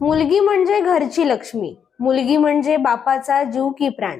मुलगी म्हणजे घरची लक्ष्मी. मुलगी म्हणजे बापाचा जीव की प्राण.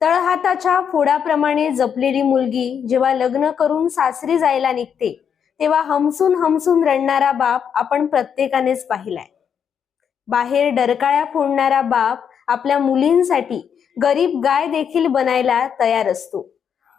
तळहाताच्या फोडाप्रमाणे जपलेली मुलगी जेव्हा लग्न करून सासरी जायला निघते तेव्हा हमसून हमसून रडणारा बाप आपण प्रत्येकानेच पाहिलाय. बाहेर डरकाळ्या फोडणारा बाप आपल्या मुलींसाठी गरीब गाय देखील बनायला तयार असतो.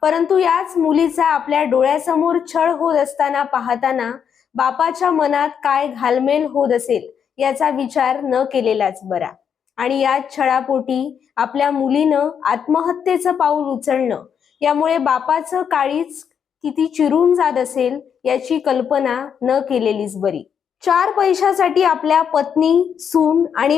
परंतु याच मुलीचा आपल्या डोळ्यासमोर छळ होत असताना पाहताना बापाच्या मनात काय घालमेल होत असेल याचा विचार न केलेलाच बरा. आणि याच छळापोटी आपल्या मुलीनं आत्महत्येचं पाऊल उचलणं यामुळे बापाचं काळीच किती चिरून जात असेल याची कल्पना न केलेलीच बरी. चार पैशासाठी आपल्या पत्नी सून आणि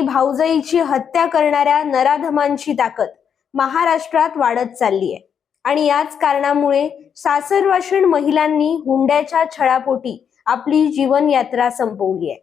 भाऊजाईची हत्या करणाऱ्या नराधमांची ताकद महाराष्ट्रात वाढत चालली आहे आणि याच कारणामुळे सासरवाशीण महिलांनी हुंड्याच्या छळापोटी आपली जीवनयात्रा संपवली आहे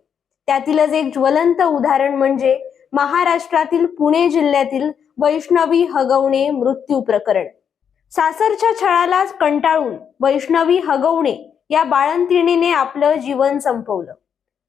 त्यातीलच एक ज्वलंत उदाहरण म्हणजे महाराष्ट्रातील पुणे जिल्ह्यातील वैष्णवी हगवणे मृत्यू प्रकरण. सासरच्या छळालाच कंटाळून वैष्णवी हगवणे या बाळंतिणीने आपलं जीवन संपवलं.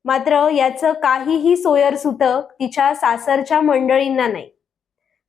मात्र याचं काहीही सोयर सुतक तिच्या सासरच्या मंडळींना नाही.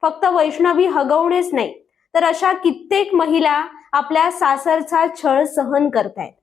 फक्त वैष्णवी हगवणेच नाही तर अशा कित्येक महिला आपल्या सासरचा छळ सहन करतायत.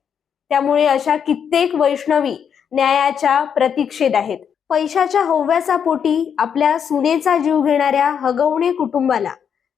त्यामुळे अशा कित्येक वैष्णवी न्यायाच्या प्रतीक्षेत आहेत. पैशाच्या हव्याचा पोटी आपल्या सुनेचा जीव घेणाऱ्या हगवणे कुटुंबाला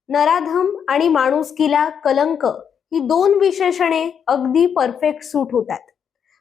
नराधम आणि माणुसकीला कलंक ही दोन विशेषणे अगदी परफेक्ट सूट होतात.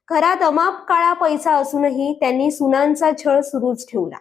घरात अमाप काळा पैसा असूनही त्यांनी सुनांचा छळ सुरूच ठेवला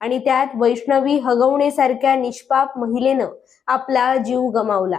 आणि त्यात वैष्णवी हगवणेसारख्या निष्पाप महिलेनं आपला जीव गमावला.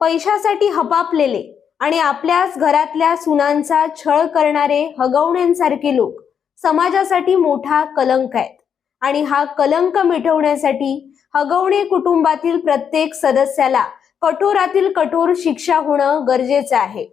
पैशासाठी हपापलेले आणि आपल्याच घरातल्या सुनांचा छळ करणारे हगवण्यांसारखे लोक समाजासाठी मोठा कलंक आहेत. आणि हा कलंक मिटवण्यासाठी हगवणे कुटुंबातील प्रत्येक सदस्याला कठोरातील कठोर शिक्षा होणं गरजेचं आहे.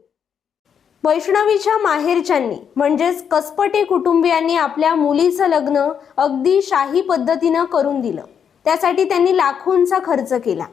वैष्णवीच्या माहेरच्यांनी म्हणजेच कसपटे कुटुंबियांनी आपल्या मुलीचं लग्न अगदी शाही पद्धतीनं करून दिलं. त्यासाठी त्यांनी लाखोंचा खर्च केला.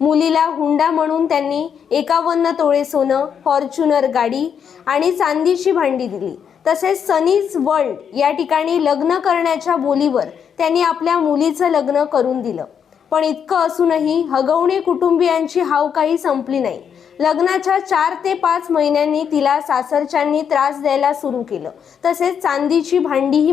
मुलीला हुंडा म्हणून त्यांनी एकावन्न तोळे सोनं फॉर्च्युनर गाडी आणि चांदीची भांडी दिली. तसेच सनीज वर्ल्ड या ठिकाणी लग्न करण्याच्या बोलीवर त्यांनी आपल्या मुलीचं लग्न करून दिलं. पण इतकं असूनही हगवणे कुटुंबियांची हाव काही संपली नाही. लग्नाच्या चार ते पाच महिन्यांनी तिला सासरच्यांनी त्रास द्यायला सुरू केलं. तसेच चांदीची भांडीही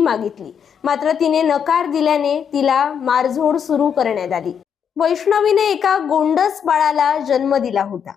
मागितली. मात्र तिने नकार दिल्याने तिला मारझोड सुरू करण्यात आली. वैष्णवीने एका गोंडस बाळाला जन्म दिला होता.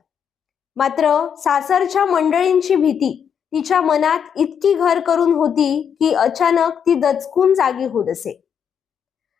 मात्र सासरच्या मंडळींची भीती तिच्या मनात इतकी घर करून होती की अचानक ती दचकून जागी होत असे.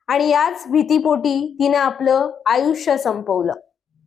आणि याच भीतीपोटी तिनं आपलं आयुष्य संपवलं.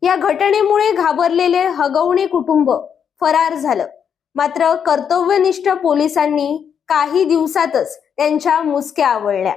या घटनेमुळे घाबरलेले हगवणे कुटुंब फरार झालं. मात्र कर्तव्यनिष्ठ पोलिसांनी काही दिवसातच त्यांच्या मुसक्या आवळल्या.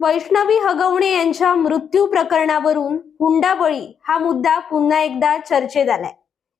वैष्णवी हगवणे यांच्या मृत्यू प्रकरणावरून हुंडाबळी हा मुद्दा पुन्हा एकदा चर्चेत आलाय.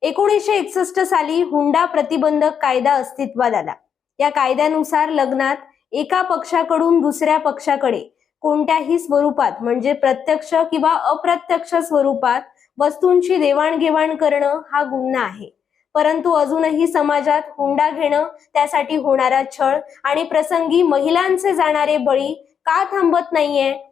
एकोणीसशे एकसष्ट साली हुंडा प्रतिबंधक कायदा अस्तित्वात आला. या कायद्यानुसार लग्नात एका पक्षाकडून दुसऱ्या पक्षाकडे कोणत्याही स्वरूपात म्हणजे प्रत्यक्ष किंवा अप्रत्यक्ष स्वरूपात वस्तूंची देवाणघेवाण करणं हा गुन्हा आहे. परंतु अजूनही समाजात हुंडा घेणं त्यासाठी होणारा छळ आणि प्रसंगी महिलांचे जाणारे बळी का थांबत नाहीये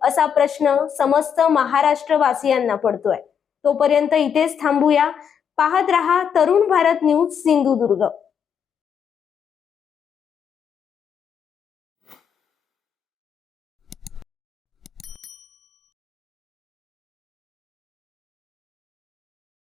असा प्रश्न समस्त महाराष्ट्रवासियांना पडतोय. तोपर्यंत इथेच थांबूया. पाहत रहा तरुण भारत न्यूज सिंधुदुर्ग.